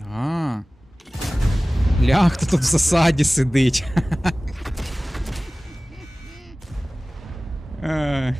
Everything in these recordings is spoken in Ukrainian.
А. Ля, хто тут в засаді сидить. Е.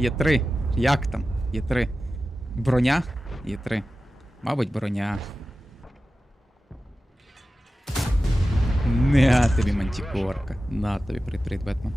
Є три. Як там? Є три. Броня? Є три. Мабуть, броня. На тобі мантікорка. На тобі прит-прит, Бетмен.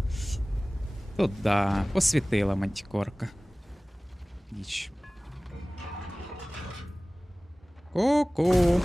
Туда. Посвітила мантікорка. Ніч. Ку-ку.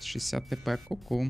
60 ТП, ку-ку.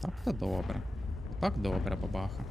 Так то добре. Так добре, бабаха.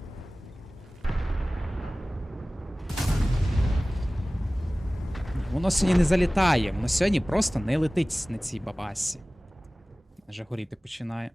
Воно сьогодні не залітає, воно сьогодні просто не летить на цій бабасі. Вже горіти починає.